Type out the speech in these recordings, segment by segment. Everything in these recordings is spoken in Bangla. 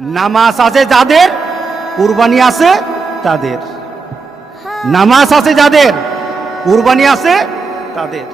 নামাজ আছে যাদের, কুরবানি আছে তাদের। নামাজ আছে যাদের, কুরবানি আছে তাদের।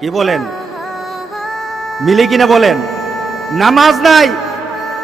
কি বলেন? মিলে কিনা বলেন? নামাজ নাই,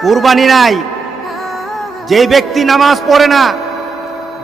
কুরবানি নাই। যেই ব্যক্তি নামাজ পড়ে না,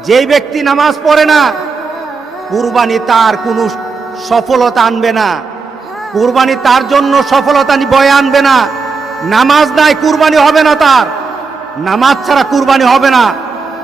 যেই ব্যক্তি নামাজ পড়ে না, কুরবানি তার কোনো সফলতা আনবে না। কুরবানি তার জন্য সফলতা বয়ে আনবে না। নামাজ নাই, কুরবানি হবে না তার। নামাজ ছাড়া কুরবানি হবে না।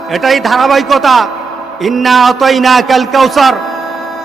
এটাই ধারাবাহিকতা। ইন্না অতইনা কাল কাউসার।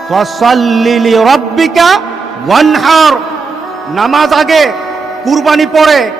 ফসল্লি রব্বিকা ওয়ানহার। নামাজ আগে, কুরবানি পড়ে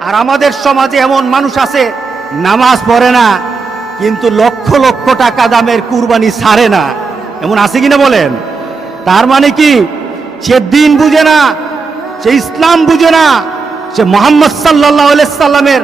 আর আমাদের সমাজে এমন মানুষ আছে, নামাজ পড়ে না, কিন্তু লক্ষ লক্ষ টাকা দামের কুরবানি ছাড়ে না। এমন আছে কিনা বলেন? তার মানে কি? সে দিন বুঝে না, সে ইসলাম বুঝে না, সে মোহাম্মদ সাল্লাহ সাল্লামের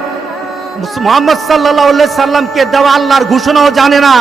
মোহাম্মদ সাল্লাহ সাল্লামকে দেওয়া আল্লাহর ঘোষণাও জানে না,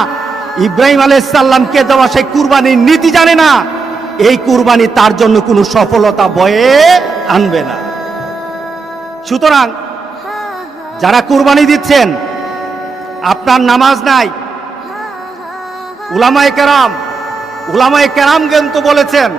ইব্রাহিম আলাইসাল্লামকে দেওয়া সেই কুরবানির নীতি জানে না, এই কুরবানি তার জন্য কোনো সফলতা বয়ে আনবে না। সুতরাং যারা কুরবানি দিচ্ছেন, আপনার নামাজ নাই। উলামায় কেরাম, উলামায়ে কেরাম কিন্তু বলেছেন,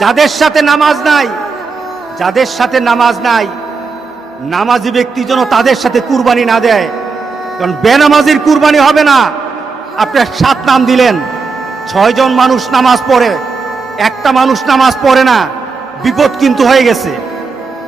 যাদের সাথে নামাজ নাই, যাদের সাথে নামাজ নাই নামাজি ব্যক্তি যেন তাদের সাথে কুরবানি না দেয়। কারণ বেনামাজির কুরবানি হবে না। আপনি সাত নাম দিলেন। ছয়জন মানুষ নামাজ পড়ে। একটা মানুষ নামাজ পড়ে না। বিপদ কিন্তু হয়ে গেছে।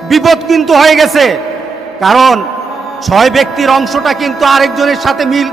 বিপদ কিন্তু হয়ে গেছে। কারণ ছয় ব্যক্তির অংশটা কিন্তু আরেকজনের সাথে মিল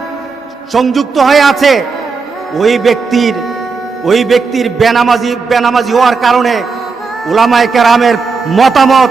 সংযুক্ত হয়ে আছে। ওই ব্যক্তির ওই ব্যক্তির বেনামাজি বেনামাজি হওয়ার কারণে উলামায় কেরামের মতামত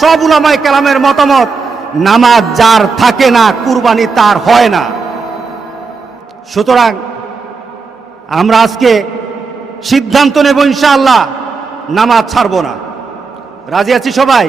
সব উলামায় কেরামের মতামত, নামাজ যার থাকে না, কুরবানি তার হয় না। সুতরাং আমরা আজকে সিদ্ধান্ত নেব ইনশাআল্লাহ, নামাজ ছাড়বো না। রাজি আছি সবাই?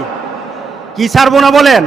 কি ছাড়বো না বলেন?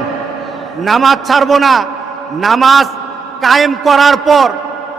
নামাজ ছাড়বো না। নামাজ কায়েম করার পর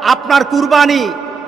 আপনার কুরবানি,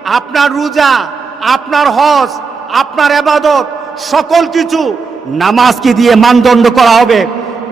আপনার রোজা, আপনার হজ, আপনার এবাদত সকল কিছু নামাজকে দিয়ে মানদণ্ড করা হবে।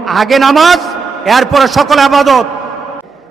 আগে নামাজ, এরপরে সকল আবাদত।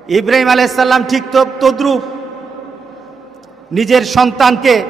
ইব্রাহিম আলাইসাল্লাম ঠিক তদ্রুপ। নিজের সন্তানকে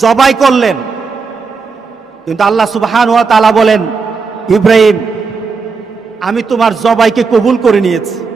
জবাই করলেন। কিন্তু আল্লাহ সুবহান ওয়া তাআলা বলেন, ইব্রাহিম, আমি তোমার জবাইকে কবুল করে নিয়েছি।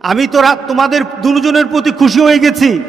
আমি তোরা তোমাদের দুজনের প্রতি খুশি হয়ে গেছি।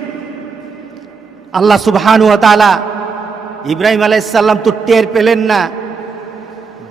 আল্লাহ সুবহান ওয়া তাআলা ইব্রাহিম আলাইসাল্লাম তো টের পেলেন না।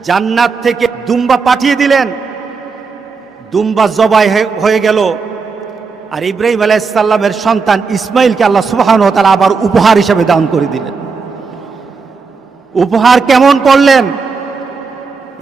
জান্নাত থেকে দুম্বা পাঠিয়ে দিলেন। দুম্বা জবাই হয়ে- গেল। আর ইব্রাহিম আলাইসাল্লামের সন্তান ইসমাইলকে আল্লাহ সুবহান তাআলা আবার উপহার হিসেবে দান করে দিলেন। উপহার কেমন করলেন?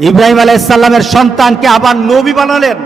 ইব্রাহিম আলাইসাল্লামের সন্তানকে আবার নবী বানালেন।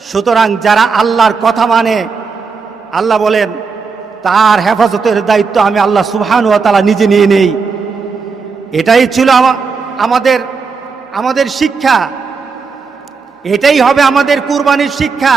সুতরাং যারা আল্লাহর কথা মানে আল্লাহ বলেন তার হেফাজতের দায়িত্ব আমি আল্লাহ সুবহান ওয়া তালা নিজে নিয়ে নেই। এটাই ছিল আমাদের আমাদের শিক্ষা। এটাই হবে আমাদের কুরবানির শিক্ষা।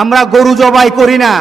আমরা গরু জবাই করি না,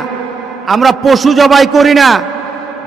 আমরা পশু জবাই করি না,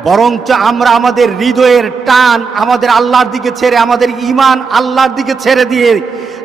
বরঞ্চ আমরা আমাদের হৃদয়ের টান আমাদের আল্লাহর দিকে ছেড়ে, আমাদের ইমান আল্লাহর দিকে ছেড়ে দিয়ে,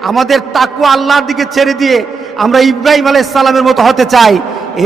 আমাদের তাকু আল্লাহর দিকে ছেড়ে দিয়ে আমরা ইব্রাহিম আলাইসাল্লামের মতো হতে চাই।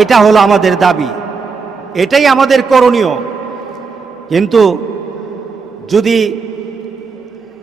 এটা হলো আমাদের দাবি। এটাই আমাদের করণীয়। কিন্তু যদি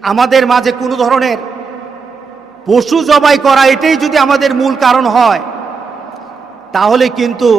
আমাদের মাঝে কোনো ধরনের পশু জবাই করা এটাই যদি আমাদের মূল কারণ হয়, তাহলে কিন্তু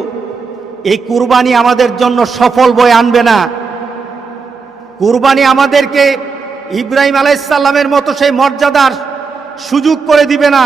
এই কুরবানি আমাদের জন্য সফল বয়ে আনবে না। কুরবানি আমাদেরকে ইব্রাহিম আলাইসাল্লামের মতো সেই মর্যাদার সুযোগ করে দিবে না,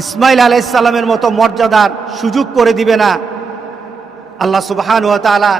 ইসমাইল আলাইসাল্লামের মতো মর্যাদার সুযোগ করে দিবে না। আল্লাহ সুবহান ওয়া তাআলা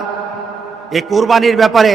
এই কুরবানির ব্যাপারে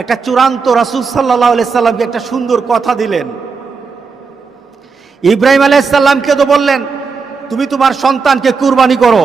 একটা চূড়ান্ত রাসূল আলাইহি সাল্লামকে একটা সুন্দর কথা দিলেন। ইব্রাহিম আলাইসাল্লামকে তো বললেন, তুমি তোমার সন্তানকে কুরবানি করো।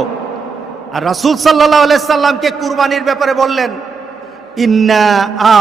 আর রাসূল সাল্লাল্লাহু আলাইহি সাল্লামকে কুরবানির ব্যাপারে বললেন, ইন্না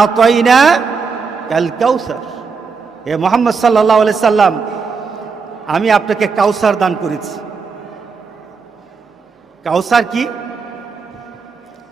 আতাইনা কাল কাউসার। এ মোহাম্মদ সাল্লাল্লাহু আলাইহি সাল্লাম, আমি আপনাকে কাউসার দান করেছি। কাউসার কি?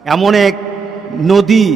এমন এক নদী,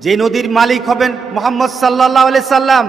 যে নদীর মালিক হবেন মোহাম্মদ সাল্লাহ আলি সাল্লাম।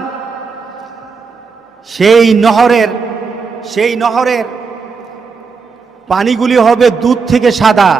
সেই নহরের সেই নহরের পানিগুলি হবে দুধ থেকে সাদা,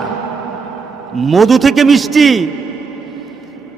মধু থেকে মিষ্টি,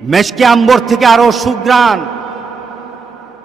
মেশকে আম্বর থেকে আরও সুগ্রাণ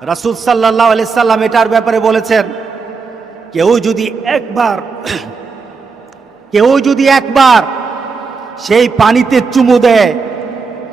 রাসুল সাল্লাহ আলি সাল্লাম এটার ব্যাপারে বলেছেন, কেউ যদি একবার, কেউ যদি একবার সেই পানিতে চুমু দেয়।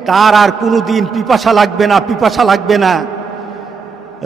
তার আর কোনো দিন পিপাসা লাগবে না, পিপাসা লাগবে না।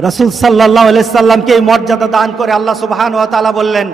রসুল সাল্লাহ সাল্লামকে এই মর্যাদা দান করে আল্লাহ সুবাহান তালা বললেন,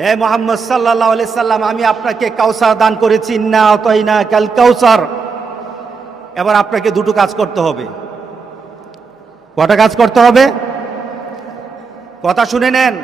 হে মোহাম্মদ সাল্লাহ সাল্লাম, আমি আপনাকে কাউসার দান করেছি। না অতই না কাল কাউসার। এবার আপনাকে দুটো কাজ করতে হবে। কটা কাজ করতে হবে? কথা শুনে নেন।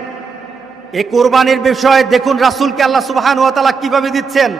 এই কোরবানির বিষয়ে দেখুন রাসুলকে আল্লাহ সুবাহান ও তালা কীভাবে দিচ্ছেন।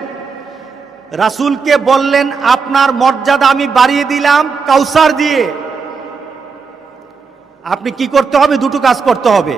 রাসুলকে বললেন, আপনার মর্যাদা আমি বাড়িয়ে দিলাম কাউসার দিয়ে। আপনি কি করতে হবে? দুটো কাজ করতে হবে।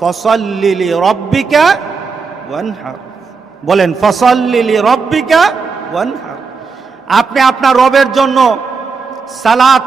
ফসল্লিলি রব্বিকা বলেন ফসল্লিলি রব্বিকা আপনি আপনার রবের জন্য সালাত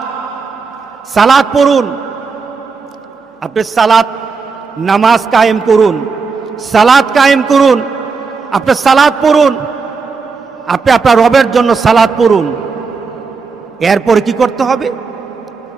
সালাত পড়ুন। আপনি সালাত, নামাজ কায়েম করুন। সালাত কায়েম করুন। আপনি সালাত পড়ুন। আপনি আপনার রবের জন্য সালাদ পড়ুন। এরপরে কি করতে হবে?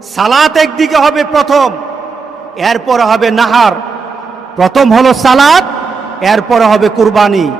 সালাত একদিকে হবে প্রথম, এরপরে হবে নাহার। প্রথম হলো সালাত, এরপরে হবে কুরবানি।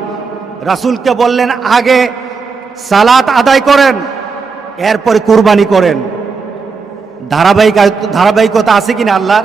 রাসুলকে বললেন, আগে সালাত আদায় করেন, এরপরে কুরবানি করেন। ধারাবাহিক ধারাবাহিকতা আছে কিনা আল্লাহর?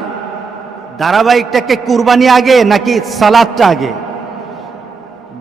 ধারাবাহিকটাকে কুরবানি আগে নাকি সালাদটা আগে?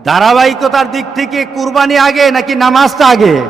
ধারাবাহিকতার দিক থেকে কুরবানি আগে নাকি নামাজটা আগে?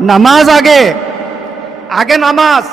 নামাজ আগে। আগে নামাজ।